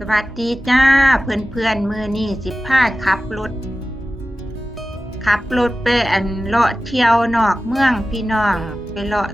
สวัสดีจ้าเพื่อนเพื่อนมือนี่สิพาขับรถขับรถไปอันเลาะเที่ยวนอกเมืองพี่น้องไปเลาะ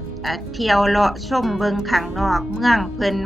เที่ยวเลาะชมเบิงขังนอกเมืองเพิ่น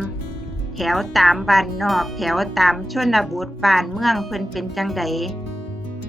แถวตามบ้านนอก แถวตามชนบทบ้านเมืองเพิ่นเป็นจังใด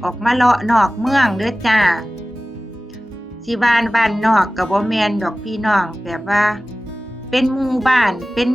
ออกมาเลาะนอกเมืองเด้อจ้าสิบ้านบ้านนอกก็บ่แมนดอกพี่น้องแบบว่า เป็นหมู่บ้านเป็น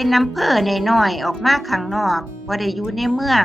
เป็นอำเภอในน้อยออกมาข้างนอกบ่ได้อยู่ในเมือง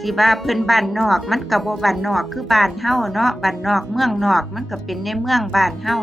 สิว่าเพิ่นบ้านนอก มันก็บ่บ้านนอกคือบ้านเฮาเนาะบ้านนอกเมืองนอกมันก็เป็นในเมืองบ้านเฮา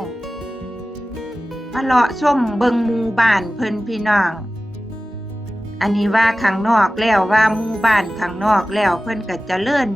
มาเลาะชมเบิงหมู่บ้านเพิ่นพี่น้อง อันนี้ว่าข้างนอกแล้วว่าหมู่บ้านข้างนอกแล้วเพิ่นก็เจริญ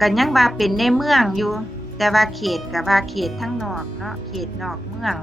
ก็ยังว่าเป็นในเมืองอยู่ แต่ว่าเขตก็ว่าเขตทั้งนอกเนาะเขตนอกเมือง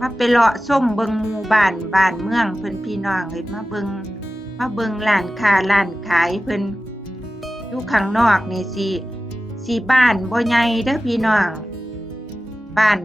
มาไปเลาะส้มเบิงหมู่บ้านบ้านเมืองเพิ่นพี่น้องเอ้ยมาเบิงมาเบิงร้านค้าร้านขายเพิ่นอยู่ข้างนอกนี่สิสิบ้านบ่ใหญ่เด้อพี่น้องบ้าน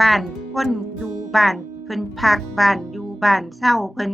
บ้านคนอยู่บ้านเพิ่นพักบ้านอยู่บ้านเช่าเพิ่น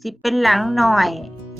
สิเป็นหลังหน้อย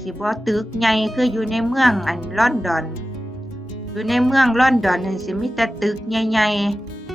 สิบ่ตึกใหญ่คืออยู่ในเมืองอันลอนดอน อยู่ในเมืองลอนดอนนี่สิมีแต่ตึกใหญ่ๆ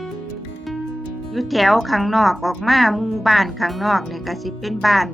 อยู่แถวข้างนอกออกมาหมู่บ้านข้างนอกเนี่ยก็สิเป็นบ้าน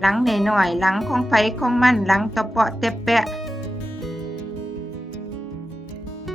หลังหน้อยๆหลังของไผของมันหลังตะเปาะเตะแปะ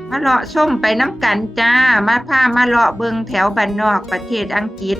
มาเลาะชมไปน้ำกันจ้า มาพามาเลาะเบิงแถวบ้านนอกประเทศอังกฤษ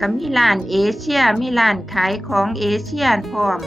ก็มีร้านเอเชียมีร้านขายของเอเชียพร้อม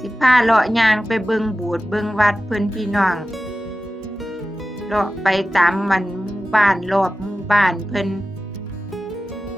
สิพาเลาะยางไปเบิงบูดเบิงวัดเพิ่นพี่น้องเลาะไปตามมัน บ้านรอบหมู่บ้านเพิ่น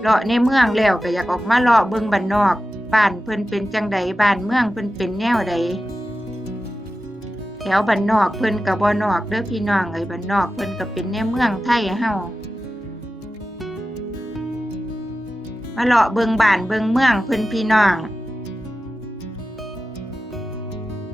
เลาะในเมืองแล้วก็อยากออกมาเลาะเบิ่งบ้านนอกบ้านเพิ่นเป็นจังใดบ้านเมืองเพิ่นเป็นแนวใดแถวบ้านนอกเพิ่นก็บ่นอกเด้อพี่น้องเอ้ยบ้านนอกเพิ่นก็เป็นในเมืองไทยเฮามาเลาะเบิ่งบ้านเบิ่งเมืองเพิ่นพี่น้อง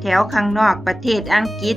แถวข้างนอกประเทศอังกฤษ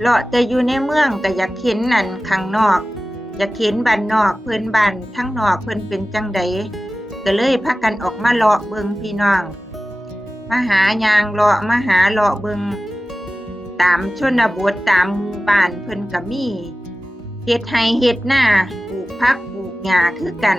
เลาะแต่อยู่ในเมืองแต่อยากเห็นนั่นข้างนอก อยากเห็นบ้านนอกเพิ่นบ้านทั้งนอกเพิ่นเป็นจังใดก็เลยพากันออกมาเลาะเบิงพี่น้องมาหายางเลาะมาหาเลาะเบิงตามชนบทตามหมู่บ้านเพิ่นก็มีเฮ็ดไร่เฮ็ดนาปลูกผักปลูกหญ้าคือกัน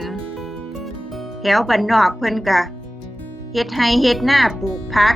แถวบ้านนอกเพิ่นก็เฮ็ดไร่เฮ็ดนาปลูกผัก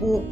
ปลูก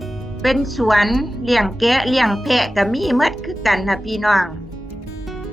เป็นสวนเลี้ยงแกะเลี้ยงแพะก็มีหมดคือกันนะพี่น้อง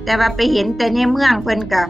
แต่ว่าไปเห็นแต่ในเมืองเพิ่นก็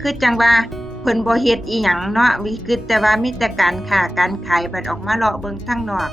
คือจังว่าเพิ่นบ่เฮ็ดอีหยังเนาะมีคือแต่ว่ามีแต่การค้าการขายบัดออกมาเลาะเบิ่งทางนอก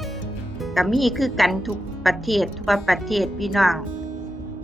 ก็มีคือกันทุกประเทศทั่วประเทศพี่น้อง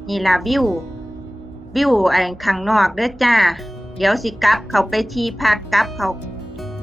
นี่ล่ะวิว วิวอันข้างนอกเด้อจ้า เดี๋ยวสิกลับเขาไปที่พักกลับเขา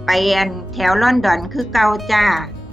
ไปอันแถวลอนดอนคือเก่าจ้า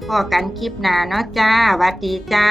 พ่อกันคลิปหน้าเนาะจ้าหวัดดีจ้า